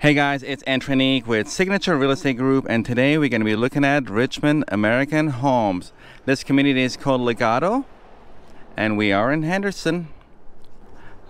Hey guys, it's Antranik with Signature Real Estate Group, and today we're going to be looking at Richmond American Homes. This community is called Legato, and we are in Henderson.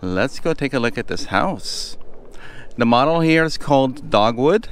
Let's go take a look at this house. The model here is called Dogwood,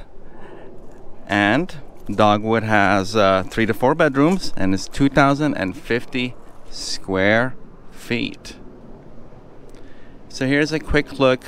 and Dogwood has uh, three to four bedrooms and is 2,050 square feet. So here's a quick look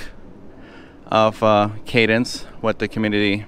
of uh, Cadence, what the community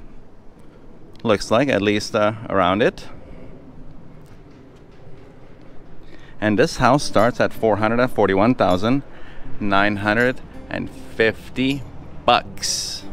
looks like, at least uh, around it. And this house starts at 441,950 bucks.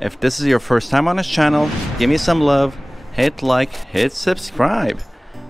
If this is your first time on this channel, give me some love, hit like, hit subscribe,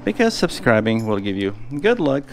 because subscribing will give you good luck.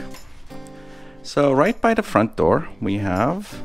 So right by the front door, we have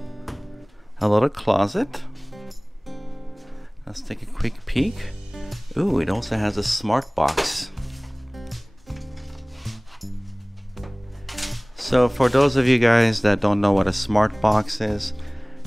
a little closet. Let's take a quick peek. Ooh, it also has a smart box. So for those of you guys that don't know what a smart box is,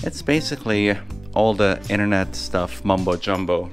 it's basically all the internet stuff mumbo jumbo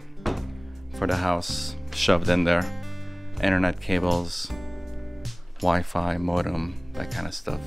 for the house shoved in there. Internet cables, Wi-Fi, modem, that kind of stuff.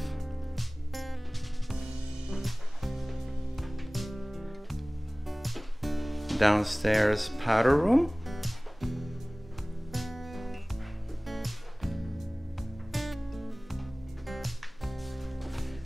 Downstairs powder room.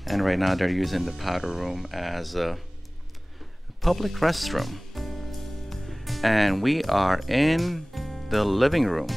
And right now they're using the powder room as a public restroom. And we are in the living room.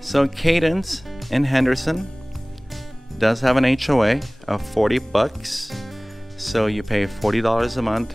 So Cadence and Henderson does have an HOA of 40 bucks. So you pay $40 a month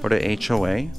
for the HOA.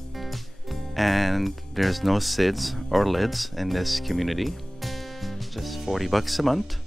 And there's no SIDS or LIDs in this community. Just 40 bucks a month.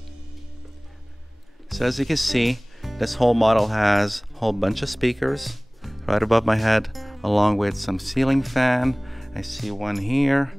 So as you can see, this whole model has a whole bunch of speakers right above my head, along with some ceiling fan. I see one here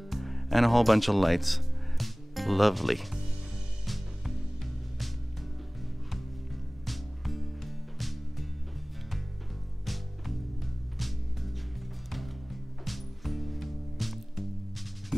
and a whole bunch of lights. Lovely.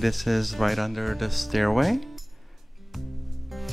This is right under the stairway.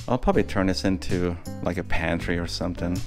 I'll probably turn this into like a pantry or something.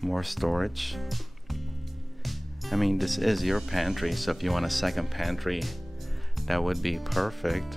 More storage. I mean, this is your pantry, so if you want a second pantry, that would be perfect.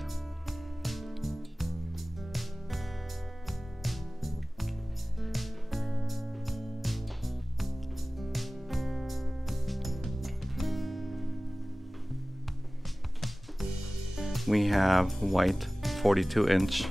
We have white 42 inch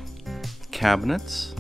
cabinets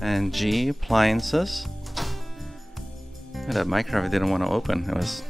and G appliances. That microwave didn't want to open. It was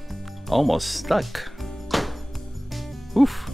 almost stuck. Oof.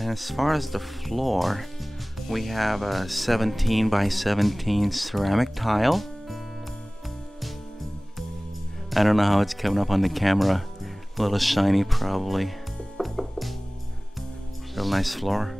And as far as the floor, we have a 17 by 17 ceramic tile I don't know how it's coming up on the camera. A little shiny probably. Real nice floor.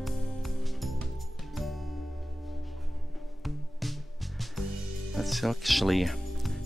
Let's actually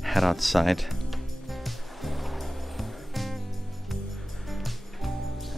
head outside.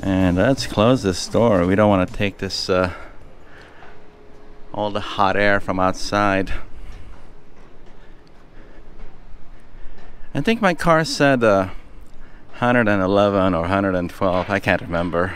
And let's close this door. We don't want to take this uh, all the hot air from outside. I think my car said uh, 111 or 112. I can't remember.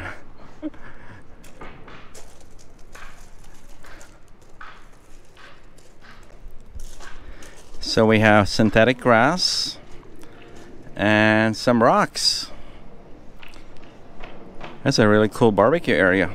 so we have synthetic grass and some rocks. That's a really cool barbecue area.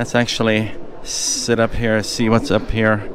Let's actually sit up here, see what's up here.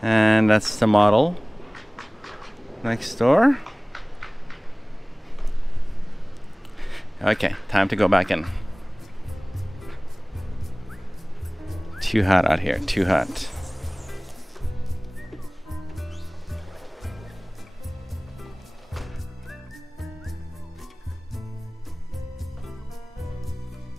And that's the model next door. Okay, time to go back in. Too hot out here, too hot.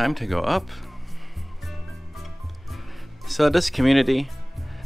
Time to go up. So this community,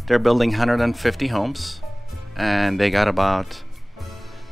they're building 150 homes and they got about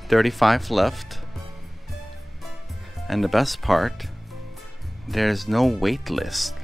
35 left. And the best part, there's no wait list.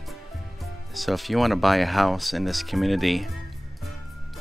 So if you want to buy a house in this community,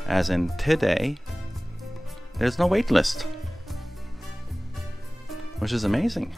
as in today, there's no wait list, which is amazing.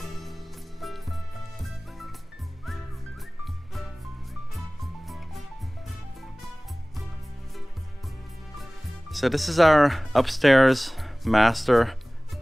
So this is our upstairs master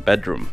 bedroom.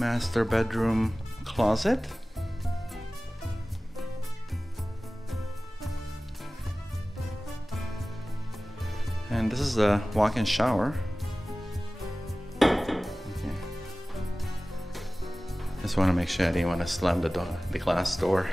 Master bedroom closet. And this is the walk-in shower. Okay. Just want to make sure I didn't want to slam the, door, the glass door.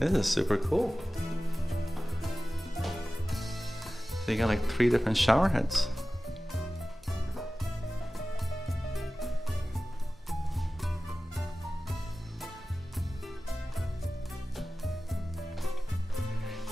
This is super cool. So you got like three different shower heads.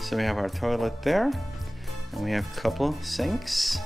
So we have our toilet there, and we have a couple sinks.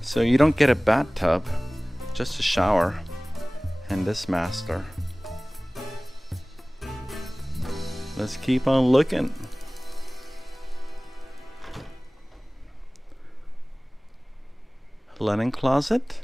So you don't get a bathtub, just a shower and this master. Let's keep on looking. Linen closet.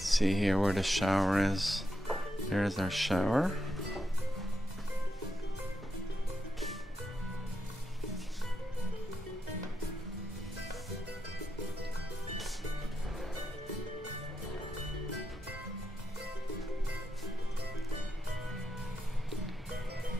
Let's see here where the shower is. There's our shower.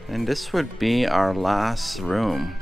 And this would be our last room.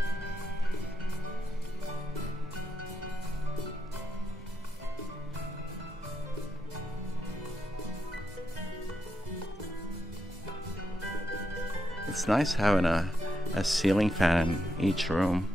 It's nice having a, a ceiling fan in each room,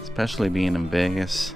especially being in Vegas.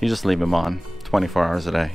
You just leave them on 24 hours a day,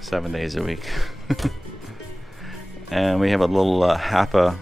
seven days a week. and we have a little uh, Hapa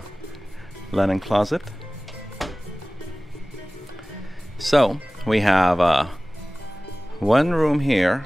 linen closet. So we have uh, one room here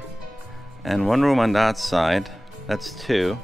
and one room on that side. That's two.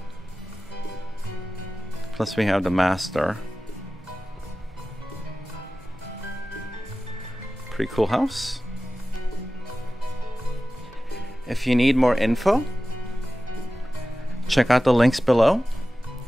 Plus we have the master. Pretty cool house. If you need more info, check out the links below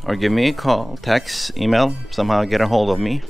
or give me a call, text, email, somehow get a hold of me.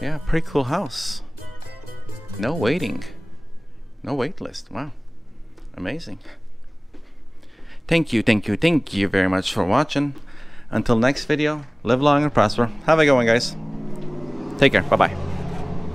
Yeah, pretty cool house. No waiting. No wait list. Wow. Amazing. Thank you, thank you, thank you very much for watching. Until next video, live long and prosper. Have a good one, guys. Take care. Bye bye.